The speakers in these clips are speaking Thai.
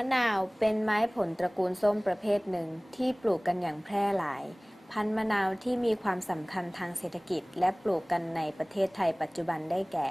ะนาวเป็นไม้ผลตระกูลส้มประเภทหนึ่งที่ปลูกกันอย่างแพร่หลาย พันธุ์มะนาวที่มีความสำคัญทางเศรษฐกิจ และปลูกกันในประเทศไทยปัจจุบันได้แก่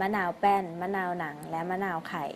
มะนาวแป้น มะนาวหนัง และมะนาวไข่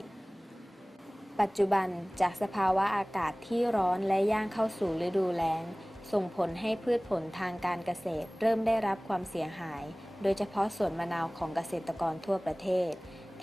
ปัจจุบันจากสภาวะอากาศที่ร้อนและย่างเข้าสู่ฤดูแล้ง ส่งผลให้พืชผลทางการเกษตร เริ่มได้รับความเสียหาย โดยเฉพาะสวนมะนาวของเกษตรกรทั่วประเทศ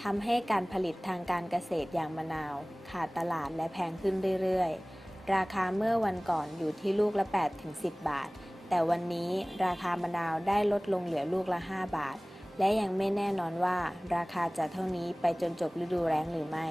ทำให้การผลิตทางการเกษตรอย่างมะนาว ขาดตลาดและแพงขึ้นเรื่อยๆ ราคาเมื่อวันก่อนอยู่ที่ลูกละ 8-10 บาท แต่วันนี้ราคามะนาวได้ลดลงเหลือลูกละ 5 บาท และยังไม่แน่นอนว่าราคาจะเท่านี้ไปจนจบฤดูแล้งหรือไม่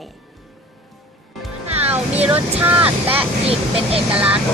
มะนาวมีรสชาติและกลิ่นเป็นเอกลักษณ์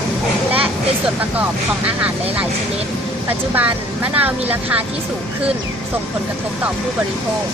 และเป็นส่วนประกอบของอาหารหลาย ๆ ชนิด ปัจจุบันมะนาวมีราคาที่สูงขึ้น ส่งผลกระทบต่อผู้บริโภค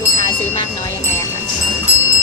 ลูกค้าซื้อมากน้อยยังไงอะคะ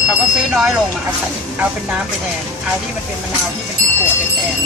เขาก็ซื้อน้อยลงอะเอาใส่เอาเป็นน้ำไปแทนเอาที่มันเป็นมะนาวที่มันเป็นขวดเป็นแทน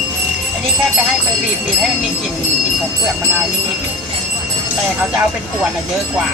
อันนี้แค่ไปให้ไปบีบบีบให้มันมีกลิ่นกลิ่นของเปลือกมะนาวนิดๆแต่เขาจะเอาเป็นขวดอะเยอะกว่า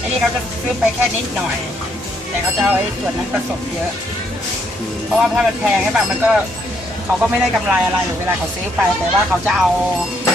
อันนี้เขาจะซื้อไปแค่นิดหน่อย แต่เขาจะเอาไอ้ส่วนนั้นผสมเยอะ เพราะว่าถ้ามันแพงใช่ป่ะมันก็เขาก็ไม่ได้กำไรอะไรหรือเวลาเขาซื้อไป แต่ว่าเขาจะเอา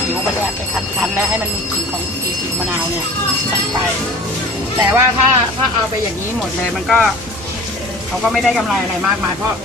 ผิวมันเนี่ยไปคั้นๆแล้วให้มันมีกลิ่นของกลิ่นมะนาวเนี่ยใส่ไป แต่ว่าถ้าถ้าเอาไปอย่างนี้หมดเลยมันก็ เขาก็ไม่ได้กำไรอะไรมากมาย เพราะ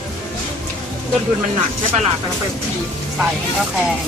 ต้นทุนมันหนักใช่ปะล่ะเราไปบีบใส่มันก็แพง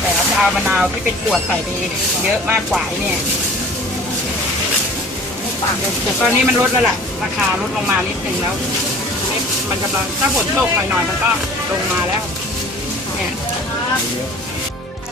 แต่เราจะเอามะนาวที่เป็นขวดใส่ไปเยอะมากกว่าเนี่ยแต่ตอนนี้มันลดแล้วแหละราคาลดลงมานิดนึงแล้วไม่มันกำลังถ้าฝนตกหน่อยๆมันก็ลงมาแล้วเนี่ย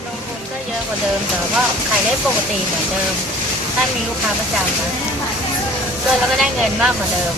ลงทุนก็เยอะกว่าเดิมแต่ว่าขายได้ปกติเหมือนเดิม ถ้ามีลูกค้าประจำนะเกินแล้วก็ได้เงินมากกว่าเดิม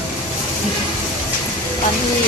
ตอนที่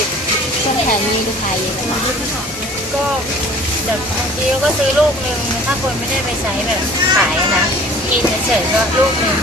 ช่วงแถวนี้ลูกค้าเยอะไหมคะก็แบบบางทีเราก็ซื้อลูกหนึ่งถ้าคนไม่ได้ไปใช้แบบขายนะ กินเฉยๆก็ลูกหนึ่ง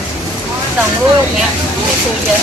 สองลูกเนี้ยไม่ซื้อเยอะ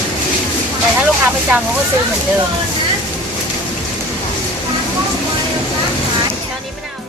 แต่ถ้าลูกค้าประจำเขาก็ซื้อเหมือนเดิมตอนนี้มะนาว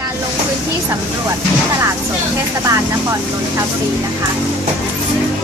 การลงพื้นที่สำรวจที่ตลาดสดเทศบาลนครนนทบุรีนะคะ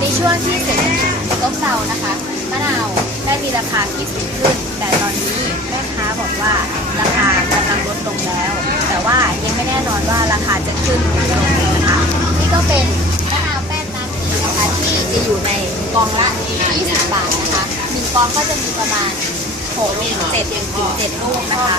ในช่วงที่เศรษฐกิจซบเซานะคะมะนาวได้มีราคาที่สูงขึ้น แต่ตอนนี้แม่ค้าบอกว่าราคากำลังลดลงแล้ว แต่ว่ายังไม่แน่นอนว่าราคาจะขึ้นหรือลงนะคะนี่ก็เป็นมะนาวแป้นน้ำสีนะคะที่จะอยู่ในกองละ20บาทนะคะหนึ่งกองก็จะมีประมาณ6ถึง7ถึง7ลูกนะคะ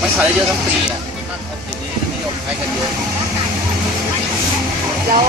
มันขายได้เยอะทั้งปีอะ นี้นิยมใช้กันเยอะแล้ว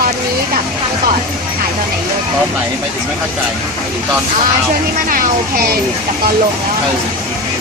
ตอนนี้กับครั้งก่อนขายตอนไหนเยอะตอนไหนไปถึงไม่เข้าใจไปถึงตอนอ่ามะนาวช่วงที่มะนาวแพงกับตอนลงแล้วใช่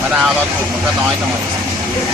มะนาวเราถูกมันก็น้อยหน่อย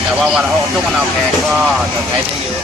แต่ว่าวันเราช่วงมะนาวแพงก็จะใช้ได้เยอะ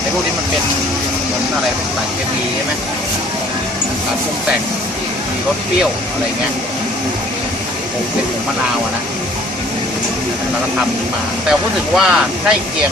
ไอ้พวกนี้มันเป็นเหมือนอะไรเป็นสารเคมีใช่ไหมสารปรุงแต่งมีรสเปรี้ยวอะไรเงี้ยผมเป็นของมะนาวอะนะแล้วก็ทำขึ้นมา แต่พูดถึงว่าใกล้เคียง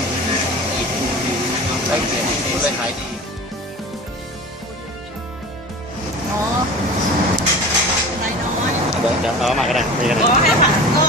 ใกล้เคียงก็เลยขายดีอ๋อน้อยน้อยเดี๋ยวเดี๋ยวเอามาก็ได้นี่ก็ได้ก็ให้ผ่านก็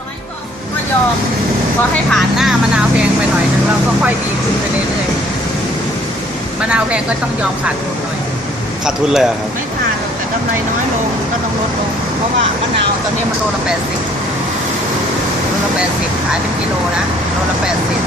น้อยก็ก็ยอมพอให้ผ่านหน้ามะนาวแพงไปหน่อยนึงเราก็ค่อยดีขึ้นไปเรื่อยๆมะนาวแพงก็ต้องยอมขาดทุนหน่อย ขาดทุนเลยเหรอครับ ไม่ขาดหรอกแต่กำไรน้อยลงก็ต้องลดลง เพราะว่ามะนาวตอนนี้มันโลละแปดสิบโลละแปดสิบขายเป็นกิโลนะโลละแปดสิบ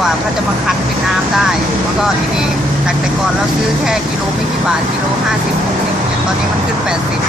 กว่าเขาจะมาคั้นเป็นน้ำได้แล้วก็ทีนี้จากแต่ก่อนเราซื้อแค่กิโลไม่กี่บาทกิโลห้าสิบหกสิบตอนนี้มันขึ้นแปดสิบ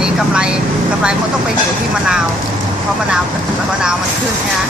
นี่กำไรกำไรมันต้องไปอยู่ที่มะนาว เพราะมะนาวมะนาวมันขึ้นนะ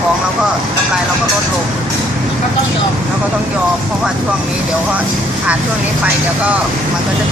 ของเราก็กำไรเราก็ลดลงก็ต้องยอมเราก็ต้องยอมเพราะว่าช่วงนี้เดี๋ยวก็ผ่านช่วงนี้ไปเดี๋ยวก็มันก็จะ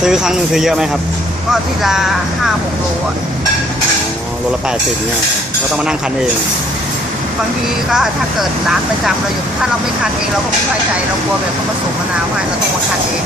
ซื้อครั้งหนึงซื้อเยอะไหมครับ ก็ทีละห้าหกโลอะอ๋อโลละแปดสิบเนี่ยเราต้องมานั่งคันเอง บางทีก็ถ้าเกิดร้านประจำเราอยู่ ถ้าเราไม่คันเองเราก็ไม่ไว้ใจเรากลัวแบบเขาผสมมะนาวให้เราต้องมาคันเอง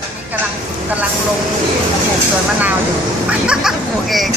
ตอนนี้กำลังกำลังลงปลูกสวนมะนาวอยู่ปลูกเอง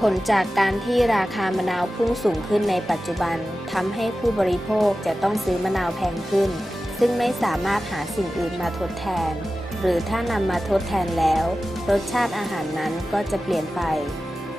ผลจากการที่ราคามะนาวพุ่งสูงขึ้นในปัจจุบันทำให้ผู้บริโภคจะต้องซื้อมะนาวแพงขึ้น ซึ่งไม่สามารถหาสิ่งอื่นมาทดแทน หรือถ้านำมาทดแทนแล้ว รสชาติอาหารนั้นก็จะเปลี่ยนไป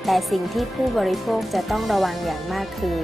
แต่สิ่งที่ผู้บริโภคจะต้องระวังอย่างมากคือ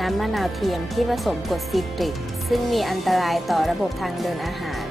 น้ำมะนาวเทียมที่ผสมกรดซิตริก ซึ่งมีอันตรายต่อระบบทางเดินอาหาร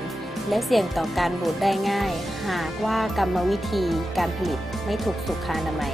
และเสี่ยงต่อการบูดได้ง่าย หากว่ากรรมวิธีการผลิตไม่ถูกสุขอนามัย